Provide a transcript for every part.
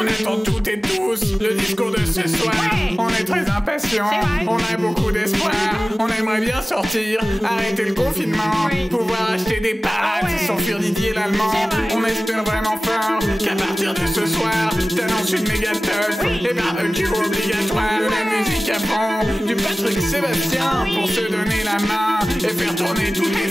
On attend toutes et tous le discours de ce soir. On est très impatients, on a beaucoup d'espoir. On aimerait bien sortir, arrêter le confinement, pouvoir acheter des pâtes, ouais. sans fuir Didier l'Allemand. On espère vraiment fort qu'à partir de ce soir, t'annonces une méga teuf oui. et barbecue obligatoire. La musique à fond du Patrick Sébastien pour se donner la main et faire tourner toutes les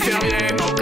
serviettes.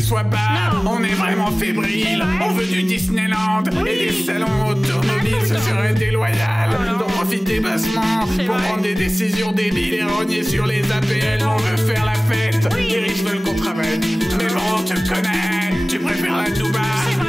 Déçois pas, on est vraiment fébrile. On veut du Disneyland et des salons automobiles, ce serait déloyal. Donc profitez bassement pour prendre des décisions débiles et rogner sur les APL. On veut faire la fête, les riches veulent qu'on travaille. Mais bon, on te connaît, tu préfères la Touba.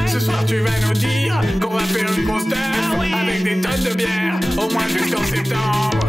Ce soir, tu vas nous dire qu'on va faire une grosse teuf avec des tonnes de bière, au moins jusqu'en septembre.